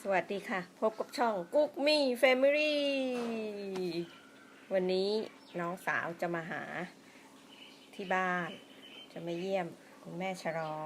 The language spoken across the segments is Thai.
สวัสดีค่ะ พบกับช่องกุ๊กมี่แฟมิลี่ วันนี้น้องสาวจะมาหาที่บ้าน จะมาเยี่ยมคุณแม่ชะลอ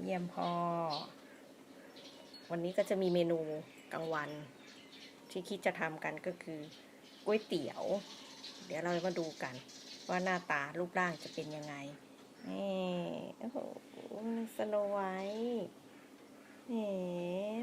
เยี่ยมพ่อ วันนี้ก็จะมีเมนูกลางวัน ที่คิดจะทำกันก็คือก๋วยเตี๋ยว เดี๋ยวเรามาดูกัน ว่าหน้าตารูปร่างจะเป็นยังไง นี่โอ้โหสโนไวท์นี่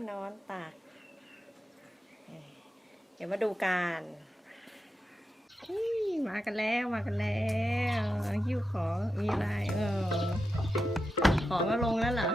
นอนตัก เดี๋ยวมาดูกันมากันแล้วมากันแล้วหิ้วของมีอะไรเออ ของมาลงแล้วเหรอ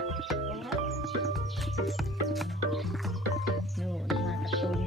นู่นมากระตุน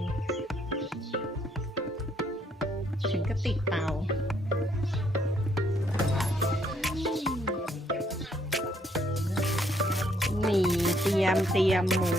ถึงก็ติดเตา ยมเตรียมหมู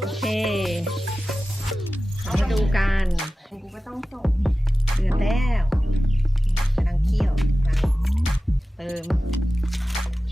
โอเคเรามาดูกันกูก็ต้องส่งเดือดแล้วกำลังเคี่ยวเติม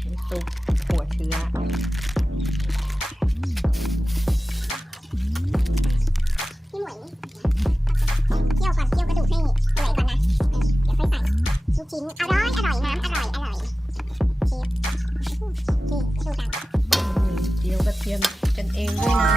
น้ำซุปหัวเชื้อ เจียวกระเทียมกันเองด้วยนะ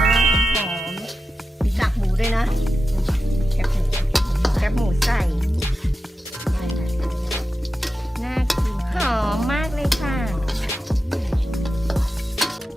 หอมมีกากหมูด้วยนะแคบหมูแคบหมูใส่น่ากินหอมมากเลยค่ะ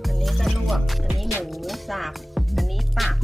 อันนี้ก็ลวก อันนี้หมูสับอันนี้ตับ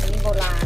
อันนี้โบราณ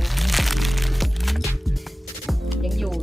ยังอยู่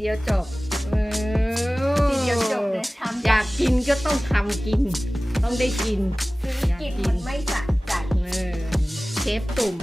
เดียวจบเออทีเดียวจบเลยทำอยากกินก็ต้องทำกิน ต้องได้กินธุรกิจมันไม่สะใจเออเชฟตุ่ม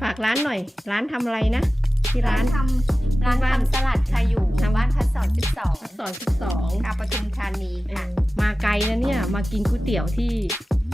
ฝากร้านหน่อย ร้านทำอะไรนะ ที่ร้านทำร้านบ้านทำสลัดค่ะอยู่ทำบ้านพัดสอนสิบสองสอนสิบสองค่ะปทุมธานีค่ะ มาไกลนะเนี่ย มากินก๋วยเตี๋ยวที่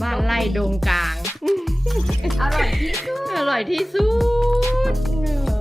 บ้านไร่ดงกลาง อร่อยที่สุด อร่อยที่สุด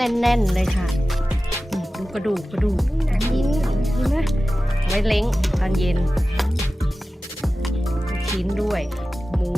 แน่นๆเลยค่ะดูกระดูกกระดูกน่ากินเห็นไหมไว้เล้งตอนเย็น ชิ้นด้วย หมู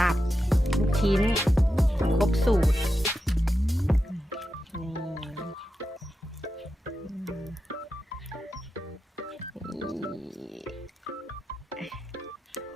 ตับ ลูกชิ้น ครบสูตร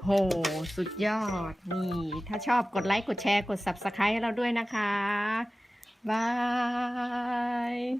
โห สุดยอด นี่ ถ้าชอบกดไลค์ กดแชร์ กด subscribe ให้เราด้วยนะคะ Bye.